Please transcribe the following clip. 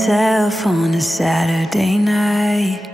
herself on a Saturday night.